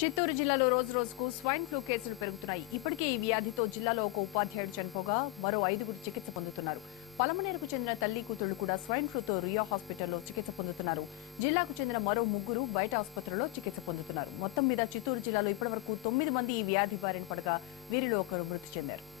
చిత్తూరు జిల్లాలో రోజు రోజుకు స్వైన్ ఫ్లూ కేసులు పెరుగుతున్నాయి. ఇప్పటికే ఈ వ్యాధితో జిల్లాలో ఒక ఉపాధ్యాయుడు చనిపోగా మరో ఐదుగురు చికిత్స పొందుతున్నారు. పలమనేరుకు చెందిన తల్లి కూతుళ్ళు కూడా స్వైన్ ఫ్లూతో రియో హాస్పిటల్లో చికిత్స పొందుతున్నారు. జిల్లాకు చెందిన మరో ముగ్గురు బయట ఆసుపత్రిలో చికిత్స పొందుతున్నారు. మొత్తం మీద చిత్తూరు జిల్లాలో ఇప్పటివరకు తొమ్మిది మంది ఈ వ్యాధి బారిన పడగా వీరిలో ఒకరు మృతి చెందారు.